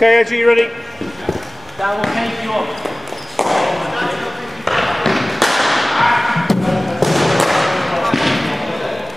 Okay, Edgy, you ready? That will take you up.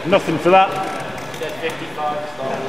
Nothing for that. Said 55 start.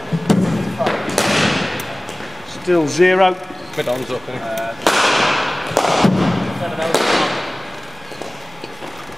Still zero. Mid-ons up. Eh?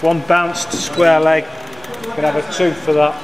One bounced square leg. Can have a two for that.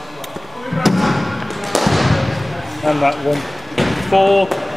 And that one. Four.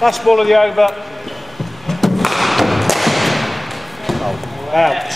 Last ball of the over. Out.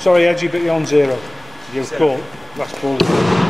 Sorry, Edgy, but you're on zero. You're caught. Last ball.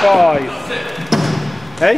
Five. Hey?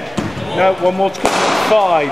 No, one more to come. Five.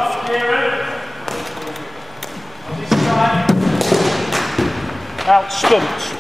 Out stumped.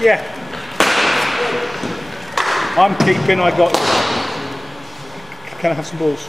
Yeah. I'm keeping, I got Can I have some balls?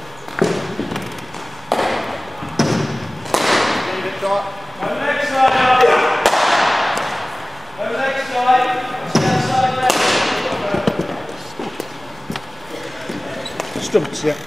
Stumped, yeah.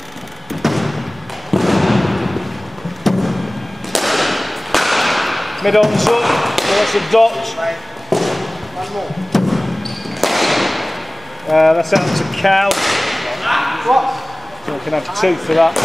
Mid-ons up, there's a dot. Uh, that's out to Cal. So I can have two for that.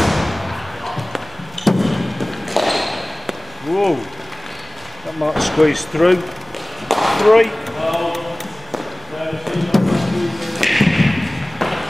Whoa. That might squeeze through. Three.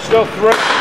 Still three.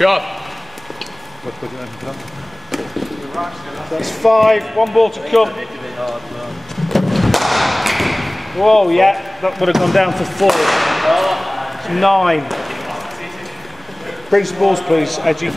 Shot! That's five. One ball to come. Whoa, yeah. That would have gone down for four. Nine. Bring some balls, please, Edgy.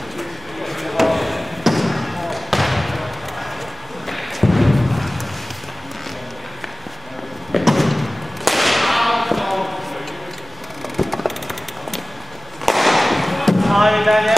Timing, Daniel.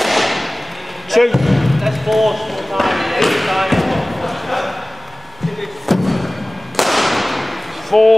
Two. Let's pause for timing. Yeah. Four.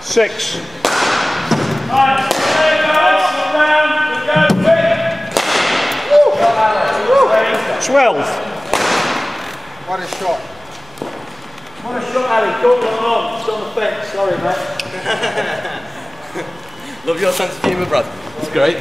Six. Twelve. What a shot. What a shot, Ali. Don't look on. It's on the fence. Sorry, mate. Love your sense of humour, Brad. It's great.